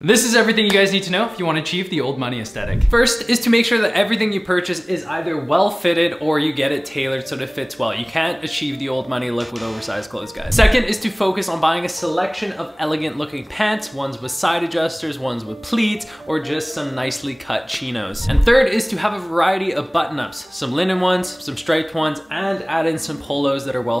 This is everything you guys need to know if you want to achieve the old money aesthetic. First is to make sure that everything you purchase is either well fitted or you get it tailored so that it fits well. You can't achieve the old money look with oversized clothes, guys. Second is to focus on buying a selection of elegant looking pants, ones with side adjusters, ones with pleats, or just some nicely cut chinos. And third is to have a variety of button-ups, some linen ones, some striped ones, and add in some polos that are well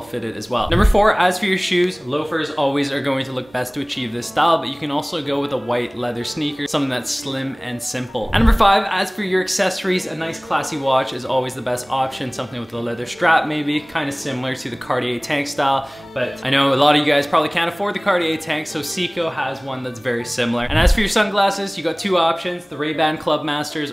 fitted as well. Number four, as for your shoes, loafers always are going to look best to achieve this style, but you can also go with a white white leather sneaker, something that's slim and simple. And number five, as for your accessories, a nice classy watch is always the best option, something with a leather strap maybe, kind of similar to the Cartier tank style, but I know a lot of you guys probably can't afford the Cartier tank, so Seiko has one that's very similar. And as for your sunglasses, you got two options, the Ray-Ban Club Masters,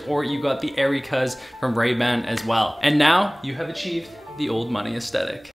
or you got the Erikas from Ray-Ban as well. And now you have achieved the old money aesthetic.